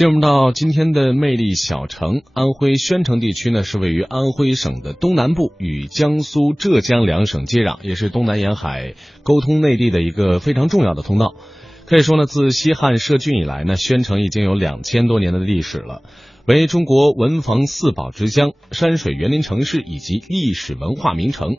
进入到今天的魅力小城，安徽宣城地区呢是位于安徽省的东南部，与江苏、浙江两省接壤，也是东南沿海沟通内地的一个非常重要的通道。可以说呢，自西汉设郡以来呢，宣城已经有两千多年的历史了，为中国文房四宝之乡、山水园林城市以及历史文化名城。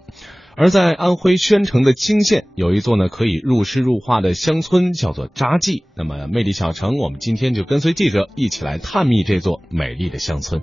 而在安徽宣城的泾县，有一座呢可以入诗入画的乡村，叫做扎记。那么，魅力小城，我们今天就跟随记者一起来探秘这座美丽的乡村。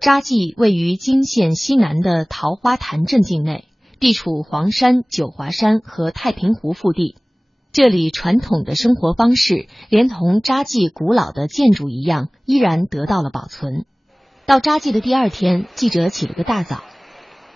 扎记位于泾县西南的桃花潭镇境内，地处黄山、九华山和太平湖腹地。这里传统的生活方式，连同扎记古老的建筑一样，依然得到了保存。到扎记的第二天，记者起了个大早。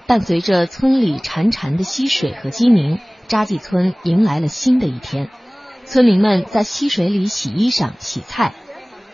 伴随着村里潺潺的溪水和鸡鸣，扎记村迎来了新的一天。村民们在溪水里洗衣裳、洗菜。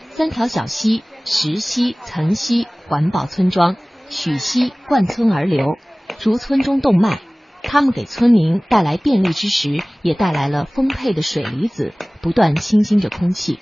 三条小溪——石溪、岑溪——环抱村庄，许溪贯村而流，如村中动脉。它们给村民带来便利之时，也带来了丰沛的水离子，不断清新着空气。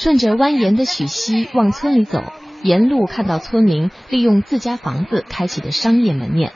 顺着蜿蜒的许溪往村里走，沿路看到村民利用自家房子开启的商业门面。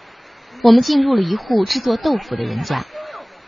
我们进入了一户制作豆腐的人家，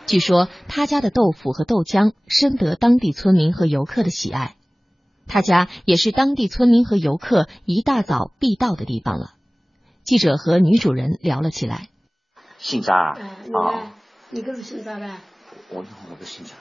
据说他家的豆腐和豆浆深得当地村民和游客的喜爱。他家也是当地村民和游客一大早必到的地方了。记者和女主人聊了起来。姓张啊？你可是姓张的？我我不姓扎。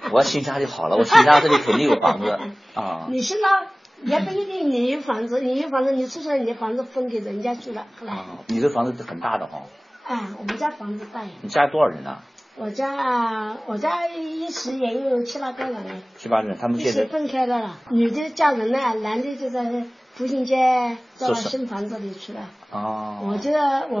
我 要姓扎就好了，我姓扎这里肯定有房子啊。你姓那也不一定，你有房子，你有房子，你出去你的房子分给人家住了，后来。你这房子是很大的哈。哎，我们家房子大。你家多少人呢？我家我家一时也有七八个人。七八人，他们现在。分开了了，女的嫁人了，男的就在步行街到新房子里去了。哦。我就我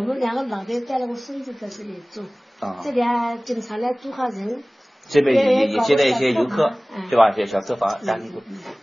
们两个老的带了个孙子在这里住，这边经常来租下人。这边也也接待一些游客，对吧？些小客房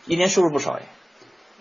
一年收入不少哎。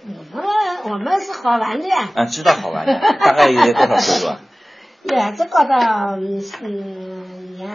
我们我们是好玩的呀。啊，知道好玩的，大概有多少收入啊？也是搞到嗯也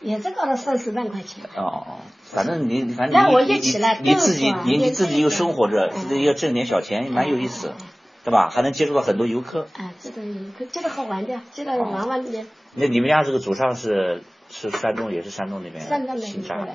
也是搞到三四万块钱。哦哦，反正你反正你你你自己你你自己又生活着，自己要挣点小钱，蛮有意思，对吧？还能接触到很多游客。啊，这个游客，这个好玩的，这个玩玩的。那你们家这个祖上是？是山东，也是山东那边姓张。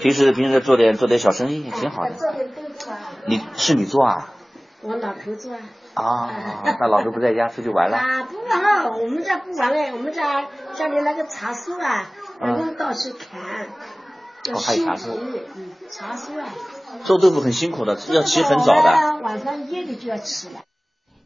平时平时做点做点小生意也挺好的。做点豆腐啊你是你做啊？我老头做啊。啊，那老头不在家，出去玩了。啊，不玩，我们家不玩了，我们家家里那个茶树啊，我们到处砍。哦，还有茶树。嗯，茶树啊。做豆腐很辛苦的，要起很早的。晚上夜里就要起来。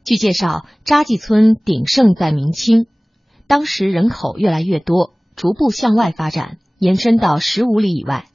据介绍，扎记村鼎盛在明清，当时人口越来越多。逐步向外发展，延伸到十五里以外。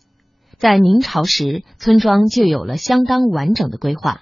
在明朝时，村庄就有了相当完整的规划，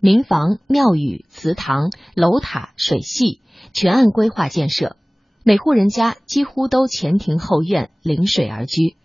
民房、庙宇、祠堂、楼塔、水系全按规划建设，每户人家几乎都前庭后院，临水而居。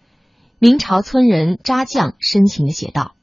明朝村人扎将深情的写道：“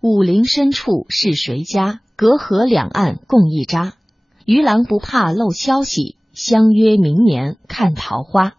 武陵深处是谁家？隔河两岸共一扎。渔郎不怕漏消息，相约明年看桃花。”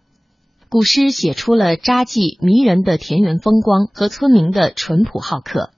古诗写出了扎记迷人的田园风光和村民的淳朴好客。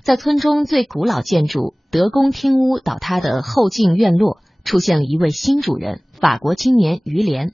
在村中最古老建筑德公厅屋倒塌的后进院落，出现了一位新主人——法国青年于连。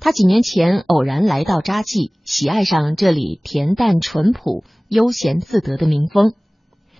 他几年前偶然来到扎记，喜爱上这里恬淡淳朴、悠闲自得的民风。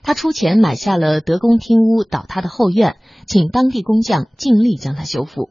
他出钱买下了德公厅屋倒塌的后院，请当地工匠尽力将它修复。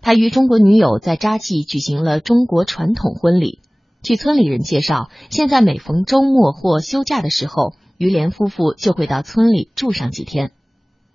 他与中国女友在扎记举行了中国传统婚礼。据村里人介绍，现在每逢周末或休假的时候，于连夫妇就会到村里住上几天。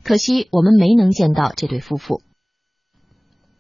可惜我们没能见到这对夫妇。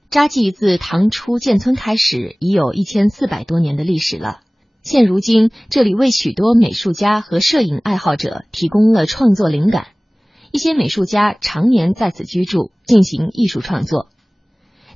扎记自唐初建村开始，已有一千四百多年的历史了。现如今，这里为许多美术家和摄影爱好者提供了创作灵感。一些美术家常年在此居住，进行艺术创作。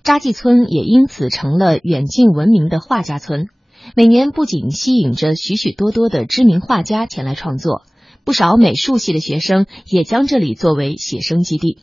扎记村也因此成了远近闻名的画家村，每年不仅吸引着许许多多的知名画家前来创作，不少美术系的学生也将这里作为写生基地。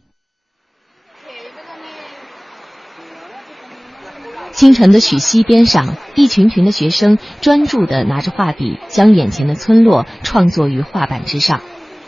清晨的许溪边上，一群群的学生专注地拿着画笔，将眼前的村落创作于画板之上。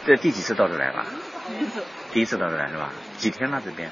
这第几次到这来了？第一次。第一次到这来是吧？几天了这边？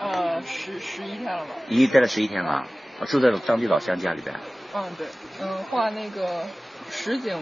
呃，十十一天了吧。已经待了十一天了，住在当地老乡家里边。嗯，对，嗯，画那个实景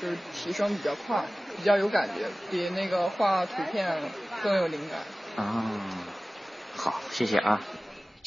就是提升比较快，比较有感觉，比那个画图片更有灵感。啊，好，谢谢啊。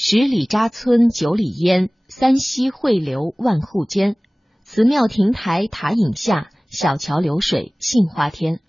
十里扎村九里烟，三溪汇流万户间。祠庙亭台塔影下，小桥流水杏花天。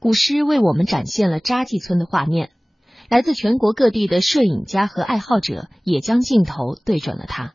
古诗为我们展现了扎记村的画面。来自全国各地的摄影家和爱好者也将镜头对准了它。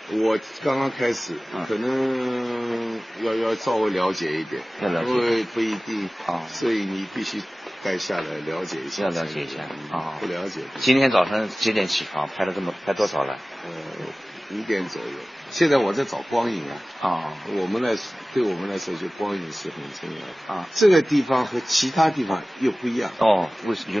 我刚刚开始，可能要要稍微了解一点，因为不一定啊，所以你必须。该下来了解一下，要了解一下啊，不了解。今天早上几点起床？拍了这么拍多少了？呃，五点左右。现在我在找光影啊。啊。我们来，对我们来说，就光影是很重要的啊。这个地方和其他地方又不一样。哦，为什有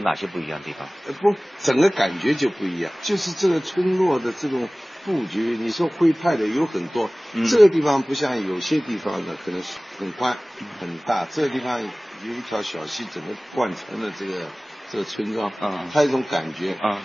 哪些不一样的地方？呃，不，整个感觉就不一样。就是这个村落的这种布局，你说徽派的有很多。嗯。这个地方不像有些地方的，可能是很宽很大。这个地方。有一条小溪，整个贯穿了这个这个村庄，嗯，它一种感觉，嗯，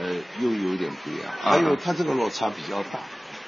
呃，又有点不一样。还有它这个落差比较大，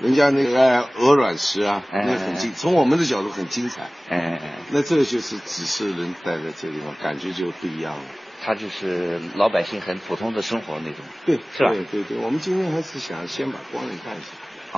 人家那个鹅卵石啊，那很精，从我们的角度很精彩。哎哎哎，那这个就是只是人待在这地方，感觉就不一样了。他就是老百姓很普通的生活那种，对，是吧？对对对，我们今天还是想先把光影看一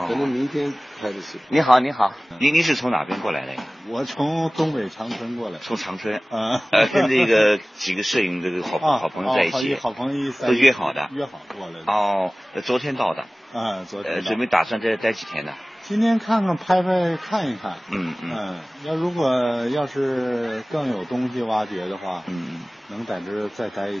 下。可能明天拍的戏。你好，你好，您您是从哪边过来的呀？我从东北长春过来。从长春。啊。呃，跟这个几个摄影这个好 好朋友在一起。好朋友都约好的。约好过来的。哦，昨天到的。啊，昨天。呃，准备打算再待几天呢？今天看看拍拍看一看。嗯嗯。嗯，要如果要是更有东西挖掘的话，嗯，能在这再待一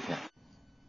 天。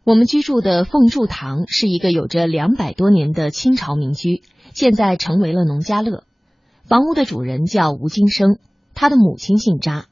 我们居住的凤柱堂是一个有着两百多年的清朝民居。现在成为了农家乐，房屋的主人叫吴金生，他的母亲姓扎。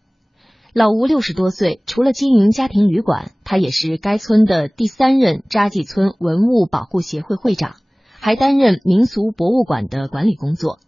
老吴六十多岁，除了经营家庭旅馆，他也是该村的第三任扎记村文物保护协会会长，还担任民俗博物馆的管理工作，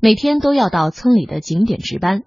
每天都要到村里的景点值班。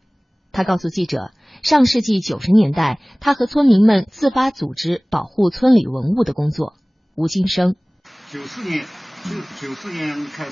他告诉记者，上世纪九十年代，他和村民们自发组织保护村里文物的工作。吴金生，九四年。九九四年开始，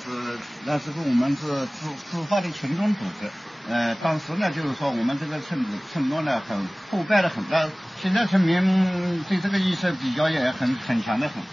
那时候我们是自自发的群众组织。呃，当时呢，就是说我们这个村子村落呢很破败的很。那现在村民对这个意识比较也很很强的很。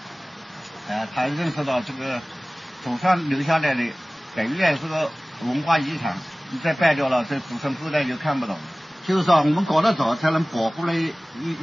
呃，他认识到这个祖上留下来的等于也是个文化遗产，再败掉了，这子孙后代就看不懂。就是说，我们搞得早，才能保护了一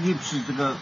一批这个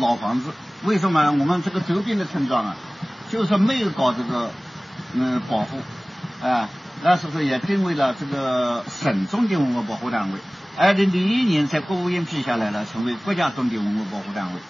老房子。为什么？我们这个周边的村庄啊。就是没有搞这个嗯保护，啊，那时候也定位了这个省重点文物保护单位。二零零一年在国务院批下来了，成为国家重点文物保护单位。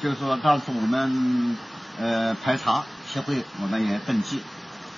就是说当时我们呃排查协会，我们也登记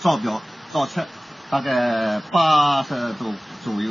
造表造册，大概八十多左右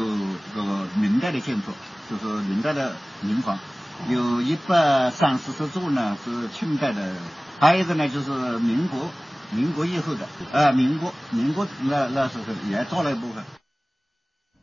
这个明代的建筑，就是明代的民房，有一百三四十座呢是清代的。还有一个呢，就是民国，民国以后的，呃，民国，民国那那时候也造了一部分。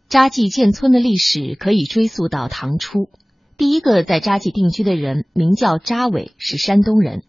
扎记建村的历史可以追溯到唐初，第一个在扎记定居的人名叫扎伟，是山东人。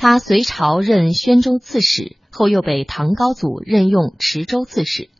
他隋朝任宣州刺史，后又被唐高祖任用池州刺史。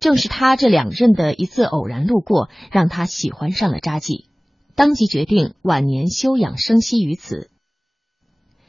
正是他这两任的一次偶然路过，让他喜欢上了扎记，当即决定晚年休养生息于此。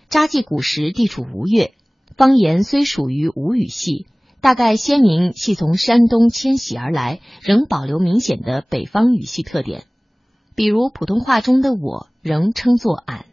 扎记古时地处吴越，方言虽属于吴语系，大概先民系从山东迁徙而来，仍保留明显的北方语系特点。比如普通话中的“我”仍称作“俺”。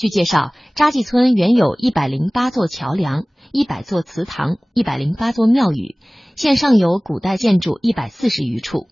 据介绍，扎记村原有一百零八座桥梁、一百座祠堂、一百零八座庙宇，现尚有古代建筑一百四十余处。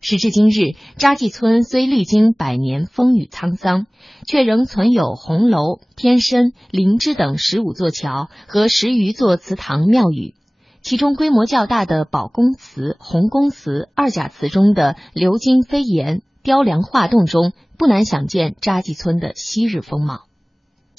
时至今日，扎记村虽历经百年风雨沧桑，却仍存有红楼、天山、灵芝等十五座桥和十余座祠堂庙宇。其中规模较大的宝公祠、红公祠、二甲祠中的鎏金飞檐、雕梁画栋中，不难想见扎记村的昔日风貌。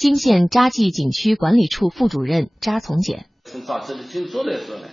金县扎记景区管理处副主任扎从简。从大致的建筑来说呢，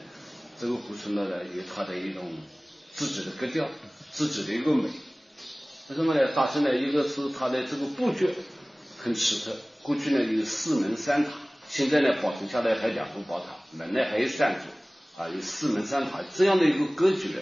这个古村落呢有它的一种自己的格调，自己的一个美。为什么呢？大致呢，一个是它的这个布局很奇特。过去呢有四门三塔，现在呢保存下来还两个宝塔，门呢还有三座，啊，有四门三塔这样的一个格局呢，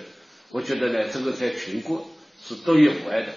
我觉得呢这个在全国是独一无二的。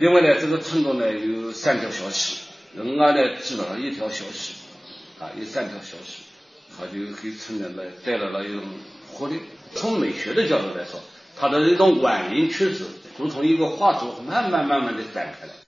另外呢，这个村落呢有三条小溪，人家呢基本上一条小溪，啊，有三条小溪，它就给村里呢带来了一种活力。从美学的角度来说，它的这种蜿蜒曲折，如同一个画作，慢慢慢慢的展开来。